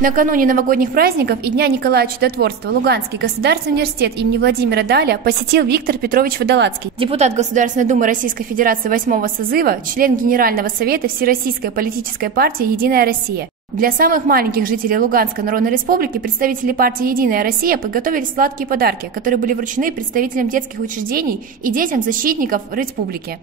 Накануне новогодних праздников и Дня Николая Чудотворства Луганский государственный университет имени Владимира Даля посетил Виктор Петрович Водолацкий, депутат Государственной Думы Российской Федерации 8 созыва, член Генерального совета Всероссийской политической партии «Единая Россия». Для самых маленьких жителей Луганской Народной Республики представители партии «Единая Россия» подготовили сладкие подарки, которые были вручены представителям детских учреждений и детям защитников республики.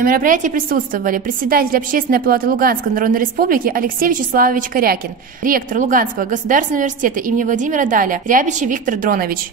На мероприятии присутствовали председатель Общественной палаты Луганской Народной Республики Алексей Вячеславович Корякин, ректор Луганского государственного университета имени Владимира Даля, Рябичи Виктор Дронович.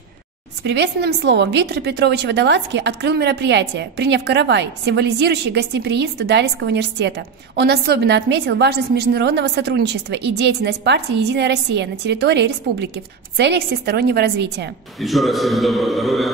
С приветственным словом Виктор Петрович Водолацкий открыл мероприятие, приняв каравай, символизирующий гостеприимство Далийского университета. Он особенно отметил важность международного сотрудничества и деятельность партии «Единая Россия» на территории республики в целях всестороннего развития. Еще раз всем доброго здоровья,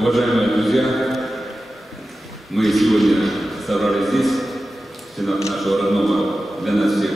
уважаемые друзья. Мы сегодня собрались здесь, в стенах нашего родного для нас всех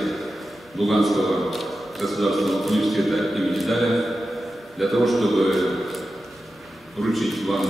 Луганского государственного университета имени Даля, для того, чтобы вручить вам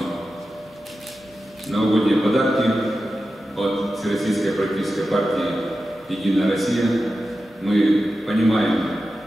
новогодние подарки от Всероссийской политической партии «Единая Россия». Мы понимаем,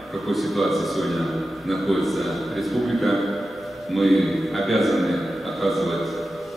в какой ситуации сегодня находится республика. Мы обязаны оказывать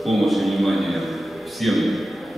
помощь и внимание всем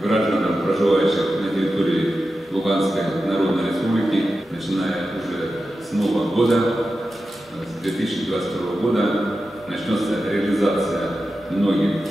гражданам, проживающим на территории Луганской Народной Республики, начиная уже с Нового года, с 2022 года, начнется реализация многих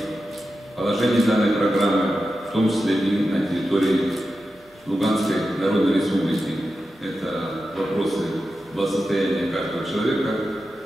положений данной программы, в том числе и на территории Луганской Народной Республики. Это вопросы благосостояния каждого человека,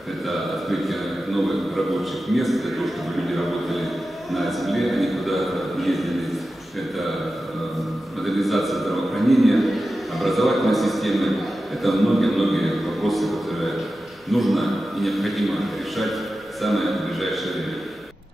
это открытие новых рабочих мест для того, чтобы люди работали на земле, они куда-то ездили. Это э, модернизация здравоохранения, образовательной системы. Это многие-многие вопросы, которые нужно и необходимо решать в самое ближайшее время.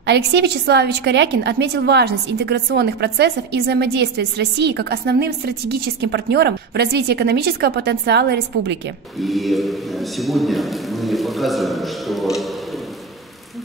Алексей Вячеславович Корякин отметил важность интеграционных процессов и взаимодействия с Россией как основным стратегическим партнером в развитии экономического потенциала республики. И э, сегодня мы показываем, что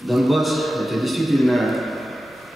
Донбасс – это действительно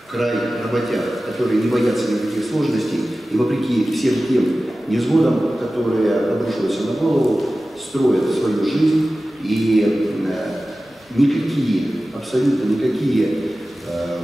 край работяг, которые не боятся никаких сложностей и вопреки всем тем невзгодам, которые обрушиваются на голову, строят свою жизнь и э, никакие, абсолютно никакие э,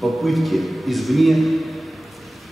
попытки извне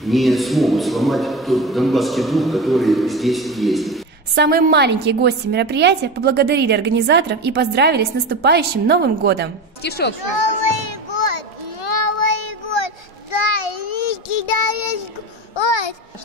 не смогут сломать тот донбасский дух, который здесь есть. Самые маленькие гости мероприятия поблагодарили организаторов и поздравили с наступающим Новым годом. Стишок.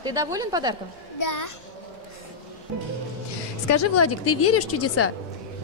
Ты доволен подарком? Да, Скажи, Владик, ты веришь в чудеса?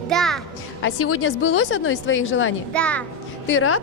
да, А сегодня сбылось одно из твоих желаний? да, Ты рад?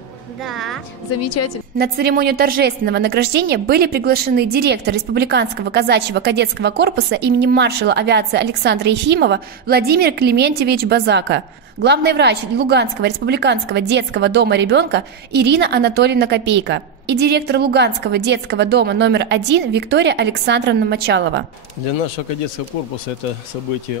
да. Замечательно. На церемонию торжественного награждения были приглашены директор Республиканского казачьего кадетского корпуса имени маршала авиации Александра Ефимова Владимир Клементьевич Базака, главный врач Луганского республиканского детского дома ребенка Ирина Анатольевна Копейка и директор Луганского детского дома номер один Виктория Александровна Мочалова. Для нашего кадетского корпуса это событие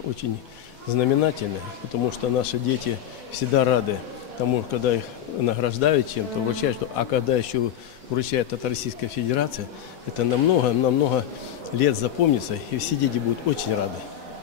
очень знаменательное, потому что наши дети всегда рады тому, когда их награждают чем-то, вручают, что- а когда еще вручает от Российской Федерации, это намного, намного лет запомнится, и все дети будут очень рады.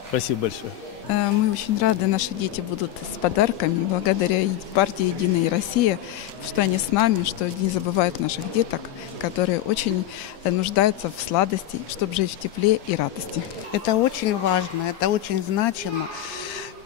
Спасибо большое. Э, Мы очень рады, наши дети будут с подарками, благодаря партии «Единая Россия», что они с нами, что не забывают наших деток, которые очень э, нуждаются в сладости, чтобы жить в тепле и радости. Это очень важно, это очень значимо.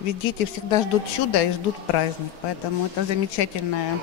Ведь дети всегда ждут чуда и ждут праздник. Поэтому это замечательная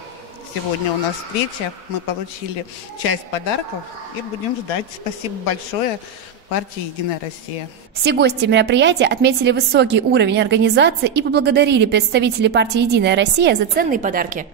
сегодня у нас встреча. Мы получили часть подарков и будем ждать. Спасибо большое партии «Единая Россия». Все гости мероприятия отметили высокий уровень организации и поблагодарили представителей партии «Единая Россия» за ценные подарки.